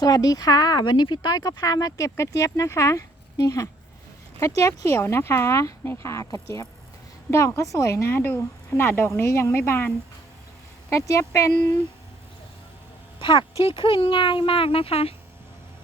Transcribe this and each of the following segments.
สวัสดีค่ะ วันนี้พี่ต้อยก็พามาเก็บกระเจี๊ยบนะคะ นี่ค่ะ กระเจี๊ยบเขียวนะคะนี่ค่ะ กระเจี๊ยบ ดอกก็สวยนะดู ขนาดดอกนี้ยังไม่บาน กระเจี๊ยบเป็น ผักที่ขึ้นง่ายมากนะคะ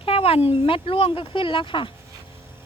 แค่วันเม็ดร่วงก็ขึ้นแล้วค่ะ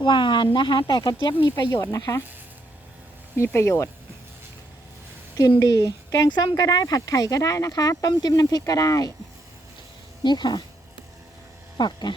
หวานนะคะ แต่กระเจี๊ยบมีประโยชน์นะคะ มีประโยชน์ กินดี แกงส้มก็ได้ผัดไข่ก็ได้นะคะ ต้มจิ้มน้ำพริกก็ได้ นี่ค่ะ ฝักอะ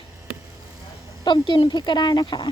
ต้มจิ้มน้ำพริกก็ได้นะคะ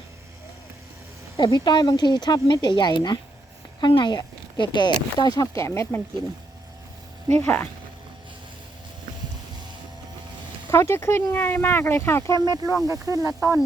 แต่พี่ต้อยบางทีชอบเม็ดใหญ่ๆนะ ข้างในอะแก่ๆพี่ต้อยชอบแกะเม็ดมันกิน นี่ค่ะ เขาจะขึ้นง่ายมากเลยค่ะ แค่เม็ดร่วงก็ขึ้นละต้น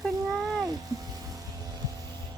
ขึ้นง่าย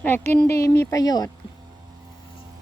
แต่กินดีมีประโยชน์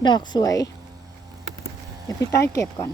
ดอกสวย เดี๋ยวพี่ต้อยเก็บก่อน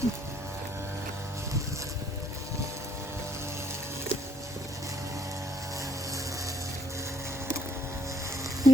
นี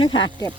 ่ค่ะเก็บ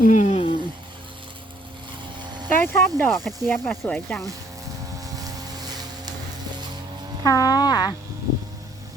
อืมต้อยชอบดอกกระเจี๊ยบอะสวยจัง ค่ะ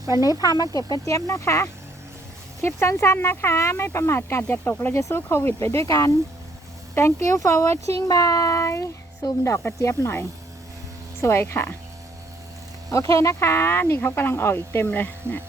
วันนี้พามาเก็บกระเจี๊ยบนะคะ คลิปสั้นๆนะคะ ไม่ประมาทการจะตกเราจะสู้โควิดไปด้วยกัน thank you for watching bye ซูมดอกกระเจี๊ยบหน่อย สวยค่ะ โอเคนะคะ นี่เขากำลังออกอีกเต็มเลยเนี่ย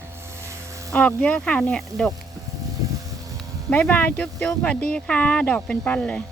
ออกเยอะค่ะเนี่ย ดกบายบาย จุ๊บจุ๊บสวัสดีค่ะ ดอกเป็นปั้นเลย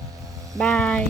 บาย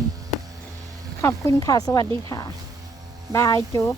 ขอบคุณค่ะ สวัสดีค่ะ บาย จุ๊บ